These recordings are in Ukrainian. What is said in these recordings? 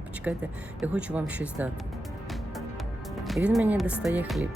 Почекайте, я хочу вам щось дати. І він мені достає хліб.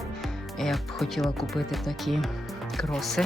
Я б хотіла купити такі кроси.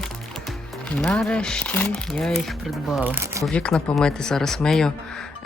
Нарешті я їх придбала. Вікна помити зараз мию,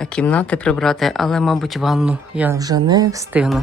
е, кімнати прибрати, але, мабуть, ванну я вже не встигну.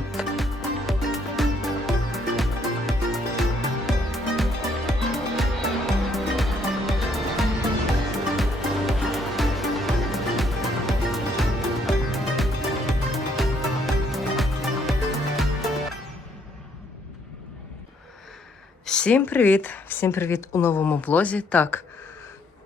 Привіт! Всім привіт у новому влозі. Так,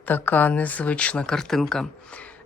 така незвична картинка.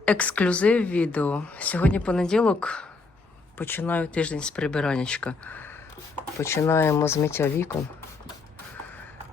Ексклюзив відео. Сьогодні понеділок. Починаю тиждень з прибираннячка. Починаємо з миття вікон.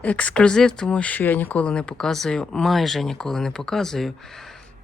Ексклюзив, тому що я ніколи не показую, майже ніколи не показую.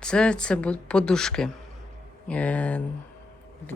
Це, це подушки е,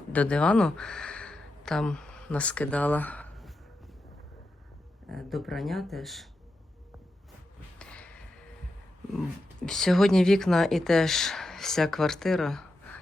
до дивану. Там наскидала е, до прання теж. Сьогодні вікна і теж вся квартира,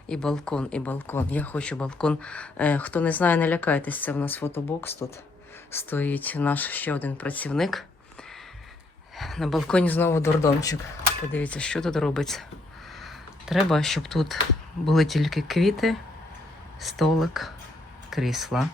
і балкон, і балкон. Я хочу балкон. Е, Хто не знає, не лякайтесь, це в нас фотобокс тут. Стоїть наш ще один працівник. На балконі знову дурдомчик. Подивіться, що тут робиться. Треба, щоб тут були тільки квіти, столик, крісла.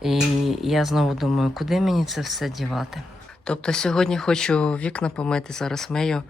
І я знову думаю, куди мені це все дівати. Тобто сьогодні хочу вікна помити, зараз мию,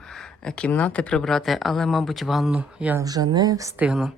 е, кімнати прибрати, але, мабуть, ванну я вже не встигну.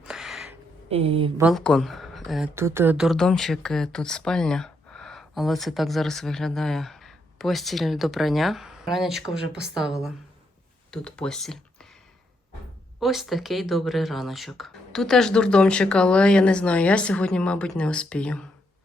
І балкон. Е, Тут е, дурдомчик, тут спальня, але це так зараз виглядає. Постіль до прання. Ранечко вже поставила. Тут постіль. Ось такий добрий раночок. Тут теж дурдомчик, але я не знаю, я сьогодні, мабуть, не успію.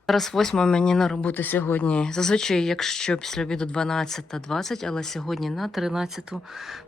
Зараз восьма мені на роботу сьогодні. Зазвичай, якщо після обіду 12.20, але сьогодні на 13,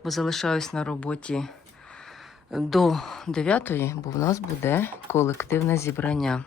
бо залишаюсь на роботі до 9, бо в нас буде колективне зібрання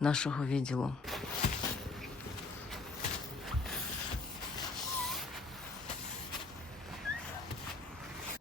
нашого відділу.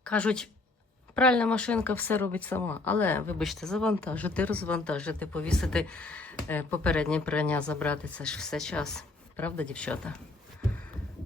Кажуть, пральна машинка все робить сама, але, вибачте, завантажити, розвантажити, повісити е, попереднє прання, забрати це ж все час. Правда, дівчата?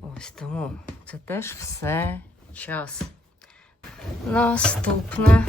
Ось тому це теж все час. Наступне.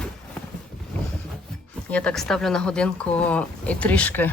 Я так ставлю на годинку і трішки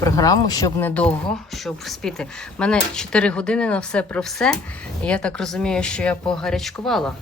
програму, щоб недовго, щоб вспіти. У мене 4 години на все про все. І я так розумію, що я погарячкувала.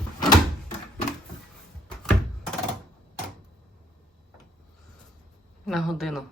На годину.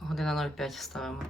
Година 05 ставимо.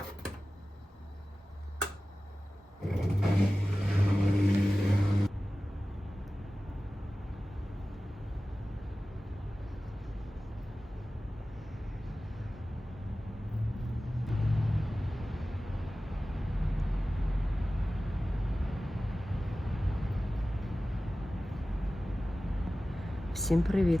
Всім привіт!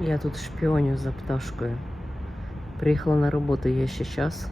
Я тут шпіоню за пташкою. Приїхала на роботу, є ще час.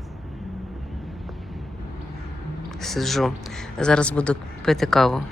Сиджу. Зараз буду пити каву.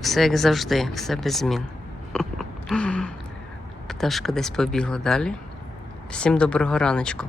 Все як завжди, все без змін. Пташка десь побігла далі. Всім доброго раночку.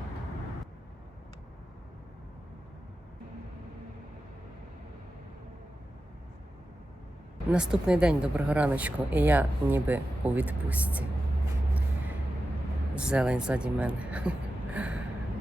Наступний день доброго раночку, і я ніби у відпустці. Зелень ззаді мене.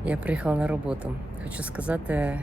Я приїхала на роботу. Хочу сказати,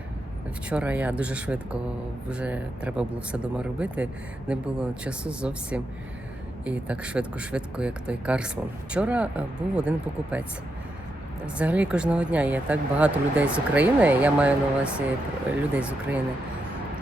вчора я дуже швидко вже треба було все вдома робити. Не було часу зовсім. І так швидко-швидко, як той Карслон. Вчора е, був один покупець. Взагалі кожного дня є так багато людей з України. Я маю на увазі людей з України.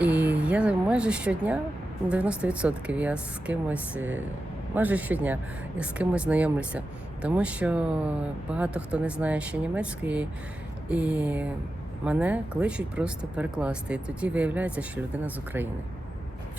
І я майже щодня, 90% я з кимось, е, майже щодня я з кимось знайомлюся. Тому що багато хто не знає ще німецької, і мене кличуть просто перекласти. І тоді виявляється, що людина з України.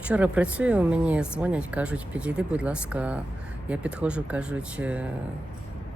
Вчора працюю, мені дзвонять, кажуть, підійди, будь ласка. Я підходжу, кажуть, «Е,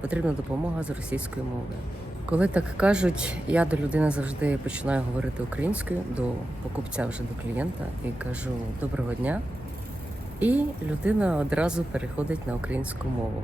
потрібна допомога з російською мовою. Коли так кажуть, я до людини завжди починаю говорити українською, до покупця вже до клієнта, і кажу доброго дня. І людина одразу переходить на українську мову.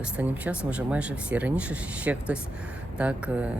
Останнім часом вже майже всі. Раніше ще хтось так е,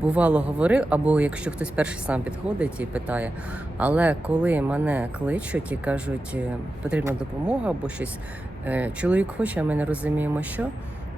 бувало говорив, або якщо хтось перший сам підходить і питає. Але коли мене кличуть і кажуть, е, потрібна допомога або щось, е, чоловік хоче, а ми не розуміємо, що.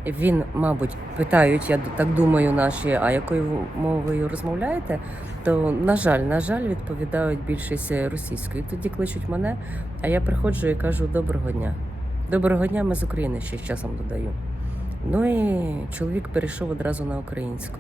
Він, мабуть, питають, я так думаю, наші, а якою мовою розмовляєте? То, на жаль, на жаль, відповідають більшість російською. Тоді кличуть мене, а я приходжу і кажу доброго дня. Доброго дня, ми з України ще з часом додаю. Ну і чоловік перейшов одразу на українську.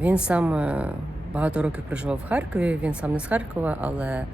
Він сам е, багато років проживав в Харкові. Він сам не з Харкова, але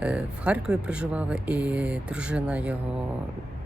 е, в Харкові проживав, і дружина його.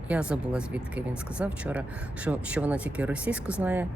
Я забула звідки він сказав вчора, що, що вона тільки російську знає,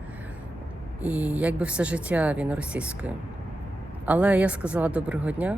і якби все життя він російською. Але я сказала доброго дня,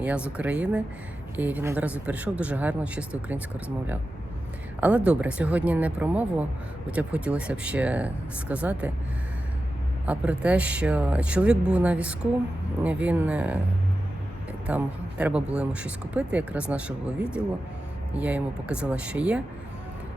я з України, і він одразу перейшов дуже гарно, чисто українською розмовляв. Але добре, сьогодні не про мову, хоча б хотілося б ще сказати, а про те, що чоловік був на візку, він е, там треба було йому щось купити, якраз нашого відділу. Я йому показала, що є.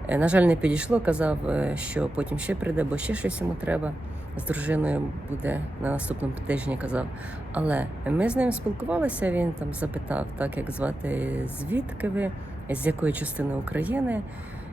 Е, На жаль, не підійшло, казав, е, що потім ще прийде, бо ще щось йому треба. З дружиною буде на наступному тижні, казав. Але ми з ним спілкувалися. Він там запитав, так як звати, звідки ви, з якої частини України.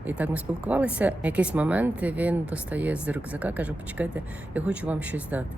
І так ми спілкувалися. В якийсь момент він достає з рюкзака, каже: почекайте, я хочу вам щось дати.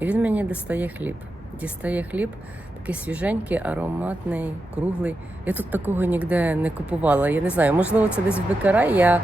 І він мені достає хліб. Дістає хліб, такий свіженький, ароматний, круглий. Я тут такого ніде не купувала. Я не знаю, можливо, це десь в Бекарай. Я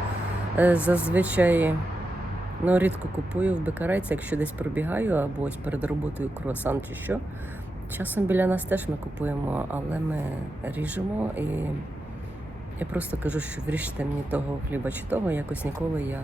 е, зазвичай ну, рідко купую в Бекарай, якщо десь пробігаю або ось перед роботою круасан чи що. Часом біля нас теж ми купуємо, але ми ріжемо і я просто кажу, що вріжте мені того хліба чи того, якось ніколи я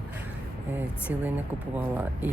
е, цілий не купувала і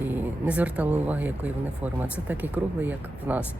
не звертала уваги, якої вони форми. Це такий круглий, як в нас.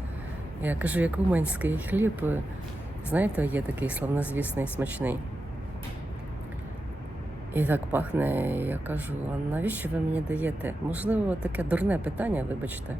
Я кажу, як уманський хліб, е, знаєте, є такий славнозвісний, смачний. І так пахне. Я кажу, а навіщо ви мені даєте? Можливо, таке дурне питання, вибачте.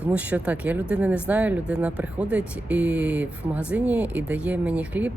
Тому що так, я людини не знаю, людина приходить і в магазині і дає мені хліб.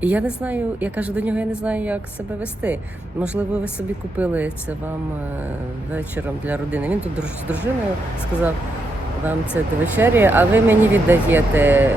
І я не знаю, я кажу до нього, я не знаю, як себе вести. Можливо, ви собі купили це вам е, вечором для родини. Він тут з дружиною сказав, вам це до вечері, а ви мені віддаєте.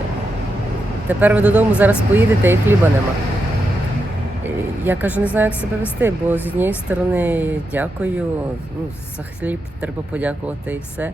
Тепер ви додому зараз поїдете і хліба нема. Я кажу, не знаю, як себе вести, бо з однієї сторони дякую. Ну, за хліб треба подякувати і все.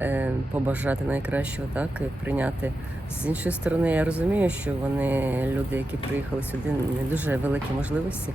Е, Побажати найкращого, так, і прийняти. З іншої сторони, я розумію, що вони люди, які приїхали сюди, не дуже великі можливості.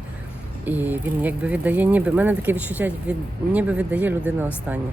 І він якби віддає, ніби в мене таке відчуття, від, ніби віддає людина останнє.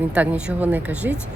Він так нічого не кажіть.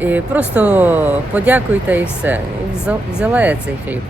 І просто подякуйте і все. І взяла я цей хліб.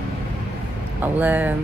Але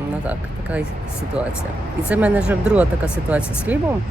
ну так, така ситуація. І це в мене вже друга така ситуація з хлібом.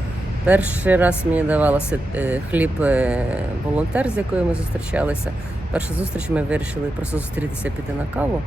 Перший раз мені давала е, хліб е, волонтер, з якою ми зустрічалися. Першу зустріч ми вирішили просто зустрітися піти на каву.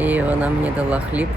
І вона мені дала хліб.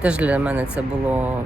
Теж для мене це було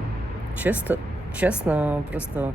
чисто, чесно, просто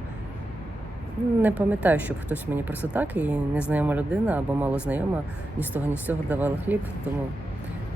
не пам'ятаю, щоб хтось мені просто так і незнайома людина або мало знайома, ні з того, ні з цього давали хліб. Тому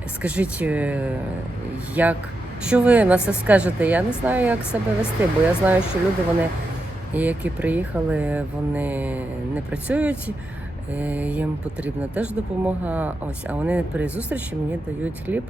скажіть, е, як, що ви на це скажете? Я не знаю, як себе вести, бо я знаю, що люди, вони, які приїхали, вони не працюють. е, Їм потрібна теж допомога. Ось, а вони при зустрічі мені дають хліб,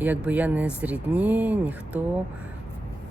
і якби я не з рідні, ніхто.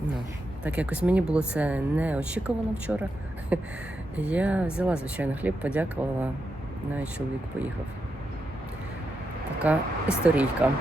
Ну, так якось мені було це неочікувано вчора. Я взяла, звичайно, хліб, подякувала. Навіть чоловік поїхав. Така історійка.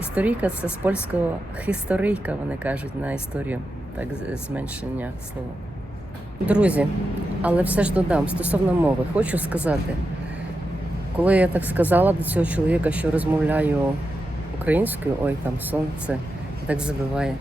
Історійка це з польського хісторійка, вони кажуть на історію, так зменшення слова. Друзі, але все ж додам стосовно мови, хочу сказати, коли я так сказала до цього чоловіка, що розмовляю українською, ой, там сонце так забиває.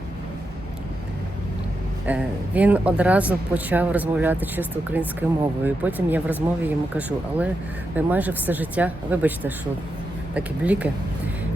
Е, Він одразу почав розмовляти чисто українською мовою. І потім я в розмові йому кажу, але ви майже все життя, вибачте, що такі бліки,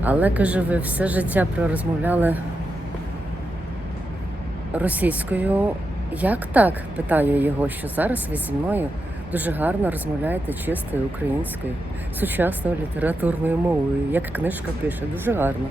але кажу, ви все життя пророзмовляли російською. Як так? питаю його, що зараз ви зі мною дуже гарно розмовляєте чистою українською, сучасною літературною мовою, як книжка пише, дуже гарно.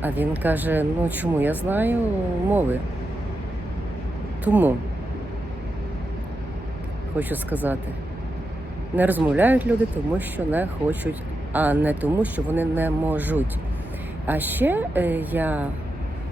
А він каже: ну чому? Я знаю мови. Тому хочу сказати, не розмовляють люди, тому що не хочуть, а не тому, що вони не можуть. А ще е, я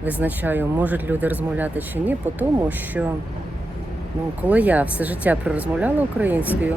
визначаю, можуть люди розмовляти чи ні, по тому, що ну, коли я все життя пророзмовляла українською,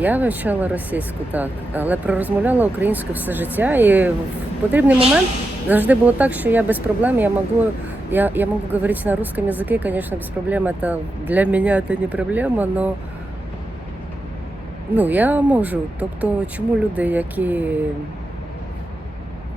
я вивчала російську так, але пророзмовляла українською все життя, і в потрібний момент завжди було так, що я без проблем я могу, я, я могу говорить на русском языке, конечно, без проблем. Это для меня это не проблема, но ну, я можу. Тобто, чому люди, які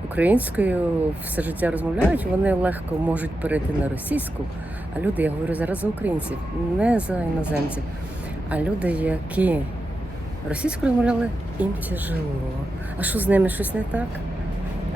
українською все життя розмовляють, вони легко можуть перейти на російську. А люди, я говорю зараз за українців, не за іноземців. А люди, які російською розмовляли, їм тяжело. А що з ними щось не так?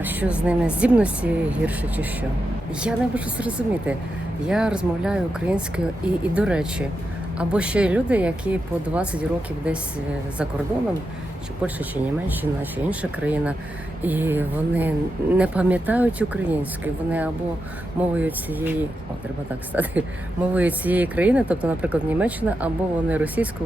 А що з ними здібності гірше чи що? Я не можу зрозуміти. Я розмовляю українською і, і до речі, або ще й люди, які по 20 років десь е, за кордоном, чи Польща, чи Німеччина, чи інша країна, і вони не пам'ятають українською, вони або мовою цієї, о, треба так стати, мовою цієї країни, тобто, наприклад, Німеччина, або вони російську,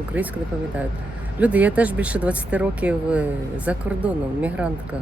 українську не пам'ятають. Люди, я теж більше 20 років е, за кордоном, мігрантка.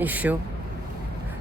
І що?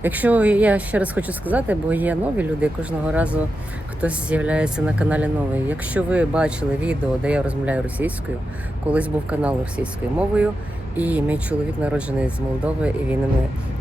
Якщо я ще раз хочу сказати, бо є нові люди, кожного разу хтось з'являється на каналі новий. Якщо ви бачили відео, де я розмовляю російською, колись був канал російською мовою, і мій чоловік народжений з Молдови, і він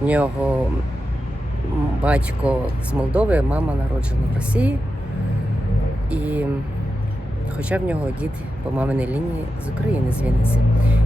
в нього батько з Молдови, мама народжена в Росії. І хоча в нього дід по маминій лінії з України, з Вінниці.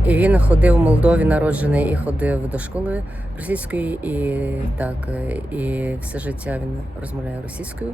І він ходив в Молдові народжений і ходив до школи російської, і так, і все життя він розмовляє російською.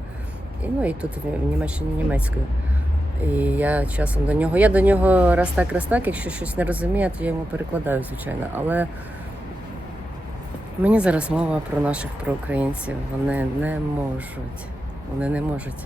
І, ну і тут в Німеччині німецькою. І я часом до нього. Я до нього раз так, раз так, якщо щось не розумію, то я йому перекладаю, звичайно. Але мені зараз мова про наших про українців. Вони не можуть. Вони не можуть.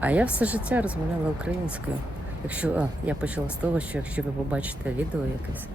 А я все життя розмовляла українською. Якщо а, я почала з того, що якщо ви побачите відео якесь,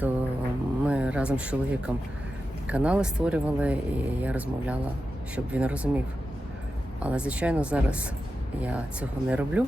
то ми разом з чоловіком канали створювали, і я розмовляла, щоб він розумів. Але звичайно зараз я цього не роблю.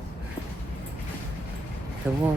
Тому,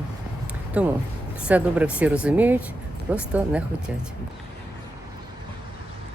тому все добре всі розуміють, просто не хочуть.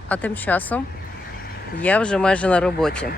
А тим часом я вже майже на роботі.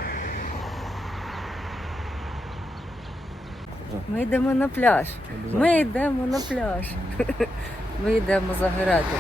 Ми йдемо на пляж. Ми йдемо на пляж. Ми йдемо загорати.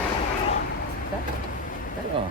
А,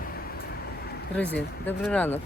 Друзі, добрий ранок.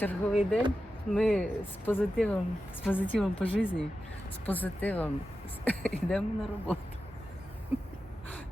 Черговий день. Ми з позитивом, з позитивом по житті, з позитивом йдемо на роботу.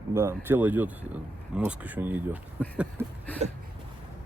да, тело идет, мозг еще не идет.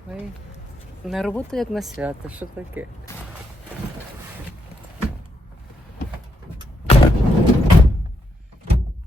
Ми на роботу як на свято, що таке?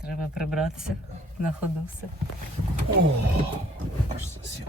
Треба прибратися на ходу все. Аж совсем.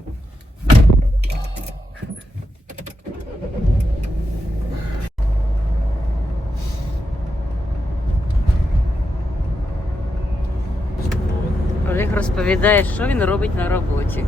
Олег розповідає, що він робить на роботі.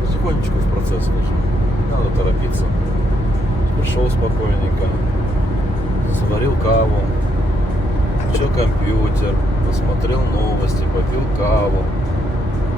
Потихонечку в процесс лежим. Не надо торопиться. Пришел спокойненько, сварил каву, включил компьютер, посмотрел новости, попил каву.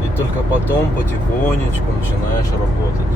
И только потом потихонечку начинаешь работать.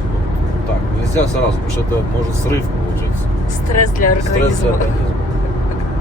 Вот так, нельзя сразу, потому что это может срыв получиться. Стрес для организма. Стресс для организма.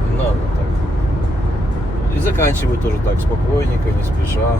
Не надо так. И заканчивай тоже так, спокойненько, не спеша.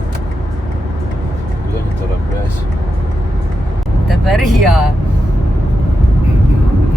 Куда не торопясь. Тепер я.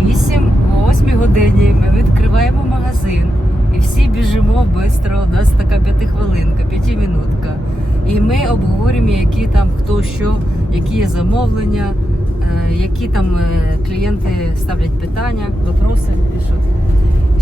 Вісім о 8 годині ми відкриваємо магазин. І всі біжимо швидко, у нас така п'ятихвилинка, п'ятимінутка. І ми обговорюємо, які там хто що, які є замовлення, е, які там е, клієнти ставлять питання, випроси що.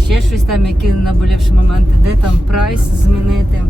Ще щось там, які наболівші моменти, де там прайс змінити.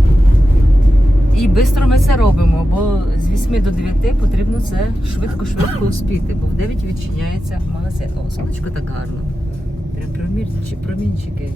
І швидко ми це робимо, бо з 8 до 9 потрібно це швидко-швидко успіти, бо в 9 відчиняється магазин. О, сонечко так гарно. Прям промінчики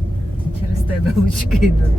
через тебе лучки йдуть.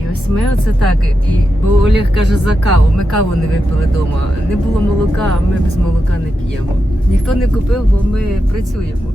І ось ми оце так. І, бо Олег каже за каву. Ми каву не випили вдома. Не було молока, а ми без молока не п'ємо. Ніхто не купив, бо ми працюємо.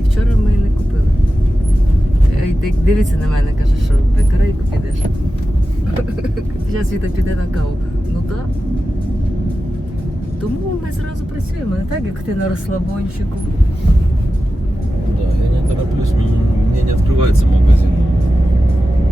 І вчора ми не купили. Е, І дивиться на мене, каже, що в пекарейку підеш. Зараз Віта піде на каву. Ну так. Тому ми зразу працюємо, не так, як ти на розслабончику. Да, я не тороплюсь, мне не открывается магазин.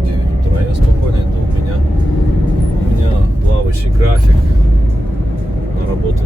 9 утра. Я спокойно иду, у меня, у меня плавающий график. На работу,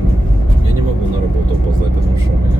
я не могу на работу опоздать, потому что у меня,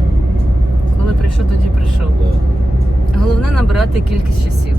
Коли прийшов, тоді прийшов. да, Головне набирати кількість часів,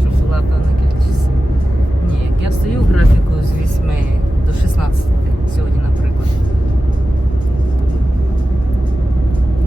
щоб була певна кількість часів. Ні, як я встаю в графіку з 8 до 16 сьогодні, наприклад.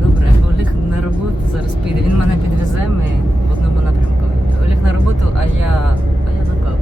Добре, Олег на роботу зараз піде. Він мене підвезе, ми в одному напрямку. Олег на роботу, а я, а я на каву.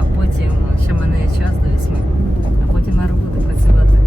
А потім ще в мене є час до 8, а потім на роботу працювати.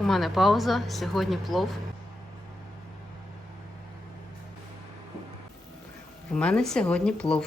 У мене пауза. Сьогодні плов. У мене сьогодні плов.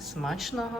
Смачного.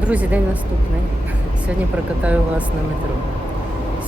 Друзі, день наступний. Сьогодні прокатаю вас на метро.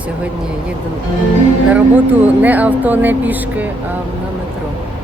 Сьогодні їду на роботу не авто, не пішки, а на метро.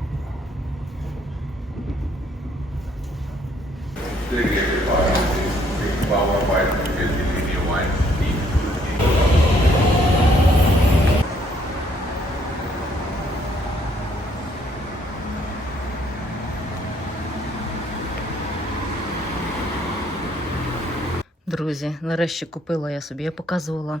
Друзі, нарешті купила я собі. Я показувала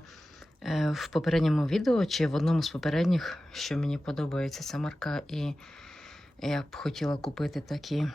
е, в попередньому відео чи в одному з попередніх, що мені подобається ця марка, і я б хотіла купити такі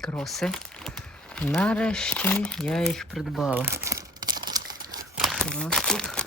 кроси. Нарешті я їх придбала. Що у нас тут?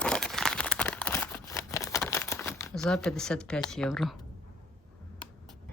За 55 євро.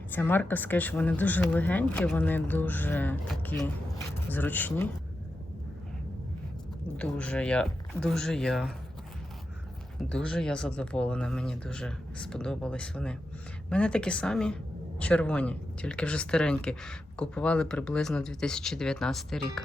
Ця марка Sketch, вони дуже легенькі, вони дуже такі зручні. Дуже я, дуже я, дуже я задоволена. Мені дуже сподобались вони. У мене такі самі червоні, тільки вже старенькі. Купували приблизно 2019 рік.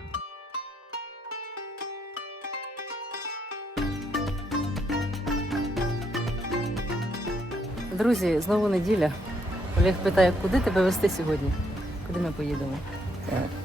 Друзі, знову неділя. Олег питає, куди тебе вести сьогодні? Куди ми поїдемо?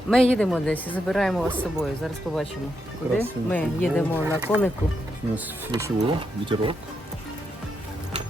Ми їдемо десь і забираємо вас з собою. Зараз побачимо. Куди? Ми їдемо на конику. у нас ключевой ветерок.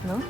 Ну?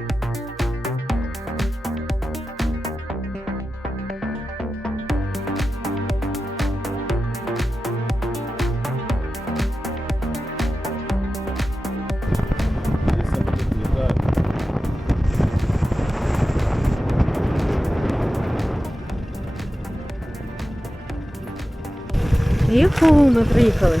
Ми приїхали.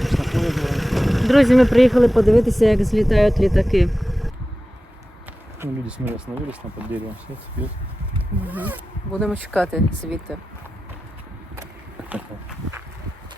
Друзі, ми приїхали подивитися, як злітають літаки. Ну, люди, смотри, остановились там под деревом, свет, пьют. Угу. Будемо чекати звідти.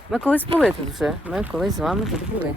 Ми колись були тут вже. Ми колись з вами тут були.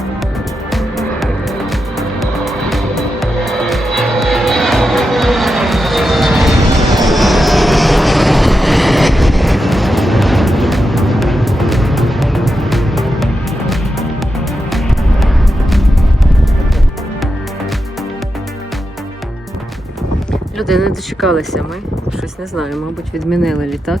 Люди ми. Щось не знаю, мабуть, відмінили літак.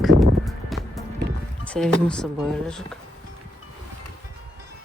Це я візьму з собою ліжок.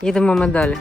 Їдемо ми далі.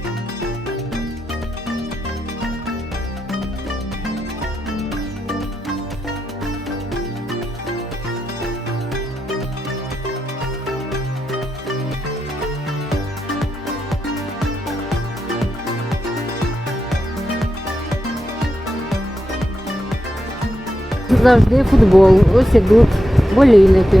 Завжди футбол, ось ідуть болільники.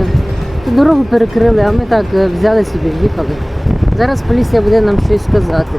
Тут дорогу перекрили, а ми так е, взяли собі, в'їхали. Зараз поліція буде нам щось сказати.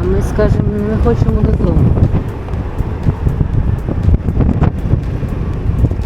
А ми скажемо, ми хочемо додому.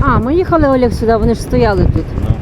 А, ми їхали Олег сюди, вони ж стояли тут. Ну,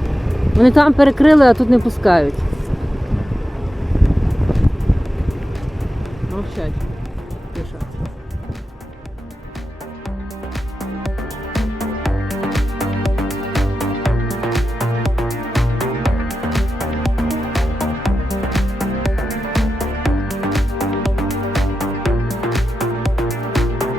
Вони там перекрили, а тут не пускають.